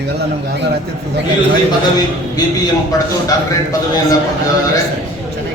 ಇವೆಲ್ಲ ನಮ್ಗೆ ಆಧಾರ ಹತ್ತಿರ ಪದವಿ ಬಿ ಬಿ ಎಂ ಪಡೆದು ಡಾಕ್ಟರೇಟ್ ಪದವಿಯನ್ನು ಪಡೆದಿದ್ದಾರೆ.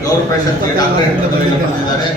ಗೌರವ ಪ್ರಶಸ್ತಿ ಡಾಕ್ಟರೇಟ್ ಪದವಿಯನ್ನು ಪಡೆದಿದ್ದಾರೆ.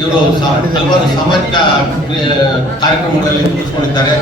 ಇವರು ಹಲವಾರು ಸಾಮಾಜಿಕ ಕಾರ್ಯಕ್ರಮಗಳಲ್ಲಿ ಮುಗಿಸ್ಕೊಂಡಿದ್ದಾರೆ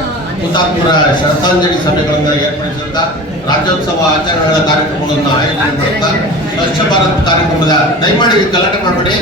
ಹುತಾತ್ಮರ ಶ್ರದ್ಧಾಂಜಲಿ ಸಭೆಗಳನ್ನು ಏರ್ಪಡಿಸುತ್ತಾ ರಾಜ್ಯೋತ್ಸವ ಆಚರಣೆಗಳ ಕಾರ್ಯಕ್ರಮಗಳನ್ನು ಆಯೋಜನೆ ಮಾಡುತ್ತಾ ಸ್ವಚ್ಛ ಭಾರತ್ ಕಾರ್ಯಕ್ರಮದ ದಯಮಾಡಿ ಗಲಾಟೆ ಮಾಡಬೇಡಿ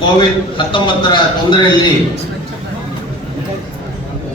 ಕೋವಿಡ್ ಹತ್ತೊಂಬತ್ತರ ತೊಂದರೆಯಲ್ಲಿ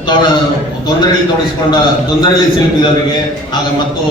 ತೊಂದರೆಯಲ್ಲಿ ತೊಡಗಿಸಿಕೊಂಡ ತೊಂದರೆಯಲ್ಲಿ ಸಿಲುಕಿದವರಿಗೆ, ಆಗ ಮತ್ತು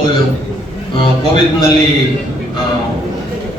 ಕೋವಿಡ್ನಲ್ಲಿ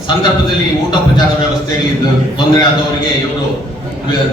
ಸಂದರ್ಭದಲ್ಲಿ ಊಟ ಪ್ರಚಾರ ವ್ಯವಸ್ಥೆಯಲ್ಲಿ ತೊಂದರೆ ಆದವರಿಗೆ ಇವರು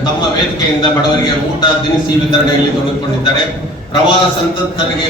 ತಮ್ಮ ವೇದಿಕೆಯಿಂದ ಬಡವರಿಗೆ ಊಟ ದಿನಸಿ ವಿತರಣೆಯಲ್ಲಿ ತೊಡಗಿಕೊಂಡಿದ್ದಾರೆ. ಪ್ರವಾಹ ಸಂತ್ರಸ್ತರಿಗೆ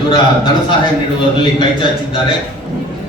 ಇವರ ಧನ ಸಹಾಯ ನೀಡುವುದರಲ್ಲಿ ಕೈಚಾಚಿದ್ದಾರೆ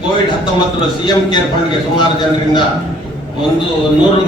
ಕೋವಿಡ್ ಹತ್ತೊಂಬತ್ತರ ಸಿಎಂ ಕೇರ್ ಫಂಡ್ಗೆ ಸುಮಾರು ಜನರಿಂದ ಒಂದು ನೂರು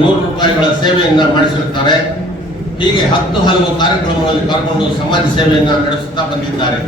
ನೂರು ರೂಪಾಯಿಗಳ ಸೇವೆಯನ್ನು ಮಾಡಿಸಿರುತ್ತಾರೆ. ಹೀಗೆ ಹತ್ತು ಹಲವು ಕಾರ್ಯಕ್ರಮಗಳಲ್ಲಿ ಪಾಲ್ಗೊಂಡು ಸಮಾಜ ಸೇವೆಯನ್ನು ನಡೆಸುತ್ತಾ ಬಂದಿದ್ದಾರೆ.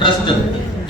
ಟ್ರಸ್ಟ್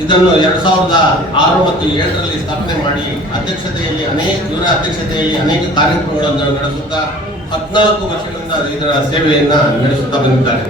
ಇದನ್ನು ಎರಡ್ ಸಾವಿರದ ಆರು ಮತ್ತು ಏಳರಲ್ಲಿ ಸ್ಥಾಪನೆ ಮಾಡಿ ಅಧ್ಯಕ್ಷತೆಯಲ್ಲಿ ಅನೇಕ ಇವರ ಅಧ್ಯಕ್ಷತೆಯಲ್ಲಿ ಅನೇಕ ಕಾರ್ಯಕ್ರಮಗಳನ್ನು ನಡೆಸುತ್ತಾ ಹದಿನಾಲ್ಕು ವರ್ಷಗಳಿಂದ ಇದರ ಸೇವೆಯನ್ನ ನಡೆಸುತ್ತಾ ಬಂದಿದ್ದಾರೆ.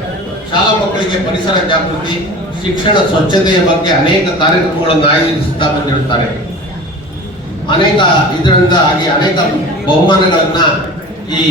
ಶಾಲಾ ಮಕ್ಕಳಿಗೆ ಪರಿಸರ ಜಾಗೃತಿ, ಶಿಕ್ಷಣ ಸ್ವಚ್ಛತೆಯ ಬಗ್ಗೆ ಅನೇಕ ಕಾರ್ಯಕ್ರಮಗಳನ್ನು ಆಯೋಜಿಸುತ್ತಾ ಬಂದಿರುತ್ತಾರೆ. ಅನೇಕ ಇದರಿಂದ ಆಗಿ ಅನೇಕ ಬಹುಮಾನಗಳನ್ನ ಈ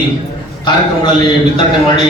ಕಾರ್ಯಕ್ರಮಗಳಲ್ಲಿ ವಿತರಣೆ ಮಾಡಿ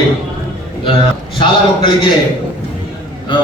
ಶಾಲಾ ಮಕ್ಕಳಿಗೆ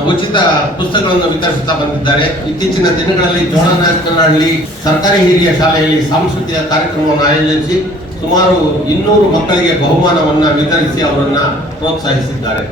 ಉಚಿತ ಪುಸ್ತಕಗಳನ್ನು ವಿತರಿಸುತ್ತಾ ಬಂದಿದ್ದಾರೆ. ಇತ್ತೀಚಿನ ದಿನಗಳಲ್ಲಿ ಜೋಳನಾಯಕನಹಳ್ಳಿ ಸರ್ಕಾರಿ ಹಿರಿಯ ಶಾಲೆಯಲ್ಲಿ ಸಾಂಸ್ಕೃತಿಕ ಕಾರ್ಯಕ್ರಮವನ್ನು ಆಯೋಜಿಸಿ ಸುಮಾರು ಇನ್ನೂರು ಮಕ್ಕಳಿಗೆ ಬಹುಮಾನವನ್ನು ವಿತರಿಸಿ ಅವರನ್ನು ಪ್ರೋತ್ಸಾಹಿಸಿದ್ದಾರೆ.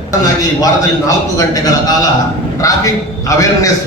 ವಾರದಲ್ಲಿ ನಾಲ್ಕು ಗಂಟೆಗಳ ಕಾಲ ಟ್ರಾಫಿಕ್ ಅವೇರ್ನೆಸ್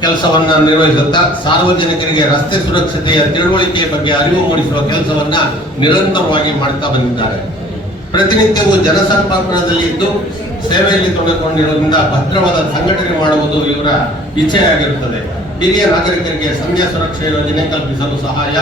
ಕೆಲಸವನ್ನು ನಿರ್ವಹಿಸುತ್ತಾ ಸಾರ್ವಜನಿಕರಿಗೆ ರಸ್ತೆ ಸುರಕ್ಷತೆಯ ತಿಳುವಳಿಕೆಯ ಬಗ್ಗೆ ಅರಿವು ಮೂಡಿಸುವ ಕೆಲಸವನ್ನು ನಿರಂತರವಾಗಿ ಮಾಡುತ್ತಾ ಬಂದಿದ್ದಾರೆ. ಪ್ರತಿನಿತ್ಯವೂ ಜನಸಂಪರ್ಕದಲ್ಲಿ ಇದ್ದು ಸೇವೆಯಲ್ಲಿ ತೊಡಗಿಕೊಂಡಿರೋದ್ರಿಂದ ಭದ್ರವಾದ ಸಂಘಟನೆ ಮಾಡುವುದು ಇವರ ಇಚ್ಛೆಯಾಗಿರುತ್ತದೆ. ಹಿರಿಯ ನಾಗರಿಕರಿಗೆ ಸಂಧ್ಯಾ ಸುರಕ್ಷೆ ಯೋಜನೆ ಕಲ್ಪಿಸಲು ಸಹಾಯ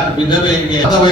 ಅಥವಾ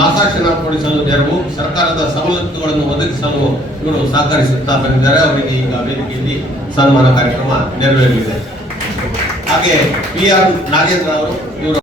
ಮಾಸಾಶನ ಕೊಡಿಸಲು ನೆರವು, ಸರ್ಕಾರದ ಸವಲತ್ತುಗಳನ್ನು ಒದಗಿಸಲು ಇವರು ಸಹಕರಿಸುತ್ತಾ ಬಂದಿದ್ದಾರೆ. ಅವರಿಗೆ ಈಗ ವೇದಿಕೆಯಲ್ಲಿ ಸನ್ಮಾನ ಕಾರ್ಯಕ್ರಮ ನೆರವೇರಲಿದೆ. ಹಾಗೆ ಪಿ ಆರ್ ನಾಗೇಂದ್ರ ಅವರು, ಇವರು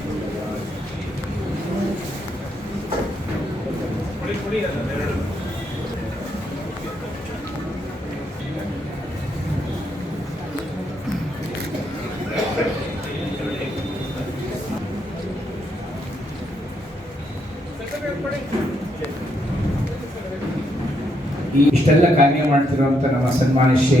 ಇಷ್ಟೆಲ್ಲ ಕಾರ್ಯ ಮಾಡ್ತಿರುವಂತ ನಮ್ಮ ಸನ್ಮಾನ್ಯ ಶ್ರೀ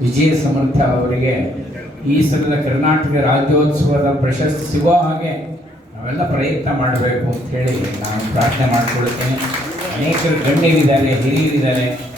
ವಿಜಯ ಸಮರ್ಥ ಅವರಿಗೆ ಈ ಸಲದ ಕರ್ನಾಟಕ ರಾಜ್ಯೋತ್ಸವದ ಪ್ರಶಸ್ತಿ ಸಿಗೋ ಹಾಗೆ ನಾವೆಲ್ಲ ಪ್ರಯತ್ನ ಮಾಡಬೇಕು ಅಂತ ಹೇಳಿ ನಾನು ಪ್ರಾರ್ಥನೆ ಮಾಡಿಕೊಳ್ತೇನೆ ಅನೇಕರು ಗಣ್ಯರಿದ್ದಾರೆ, ಹಿರಿಯರಿದ್ದಾರೆ.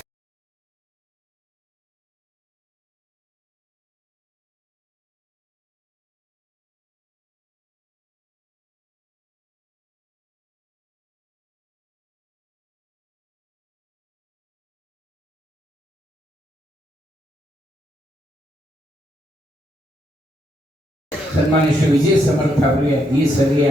ಸನ್ಮಾನ್ಯ ಶ್ರೀ ವಿಜಯ ಸಮರ್ಥ ಅವರಿಗೆ ಈ ಸರಿಯ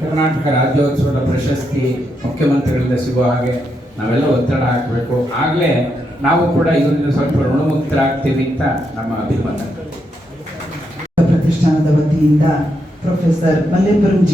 ಕರ್ನಾಟಕ ರಾಜ್ಯೋತ್ಸವದ ಪ್ರಶಸ್ತಿ ಮುಖ್ಯಮಂತ್ರಿಗಳಿಂದ ಸಿಗುವ ಹಾಗೆ ನಾವೆಲ್ಲ ಒತ್ತಡ ಹಾಕಬೇಕು. ಆಗಲೇ ನಾವು ಕೂಡ ಇದರಿಂದ ಸ್ವಲ್ಪ ಋಣಮುಕ್ತರಾಗ್ತೀವಿ ಅಂತ ನಮ್ಮ ಅಭಿಮಾನ ಪ್ರತಿಷ್ಠಾನದ ವತಿಯಿಂದ ಪ್ರೊಫೆಸರ್ ಮಲ್ಲೇಪುರಂ